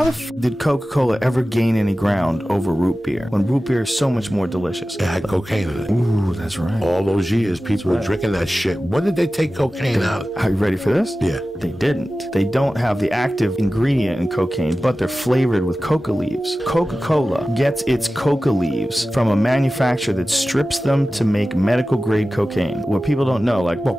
How the f- did Coca Cola ever gain any ground over root beer when root beer is so much more delicious? It had cocaine in it. Ooh, that's right. All those years, people were drinking that shit. When did they take cocaine out? Are you ready for this? Yeah. They didn't. They don't have the active ingredient in cocaine, but they're flavored with coca leaves. Coca Cola gets its coca leaves from a manufacturer that strips them to make medical grade cocaine. What people don't know, like, well,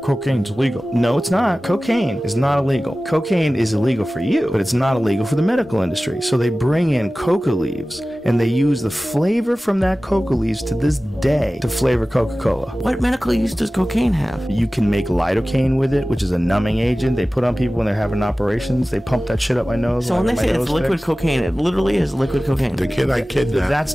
cocaine's illegal. No, it's not. Cocaine is not illegal. Cocaine is illegal for you, but it's not illegal for the medical industry. So they bring in coca leaves and they use the flavor from that coca leaves to this day to flavor Coca Cola. What medical use does cocaine have? You can make lidocaine with it, which is a numbing agent they put on people when they're having operations. They pump that shit up my nose. So when they say it's nose liquid fixed. cocaine, it literally is liquid cocaine. The kid I kidnapped. That's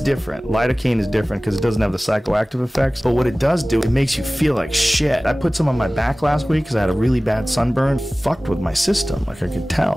different. Lidocaine is different because it doesn't have the psychoactive effects. But what it does do, it makes you feel like shit. I put some on my back last week because I had a really bad sunburn. Fucked with my system, like I could tell.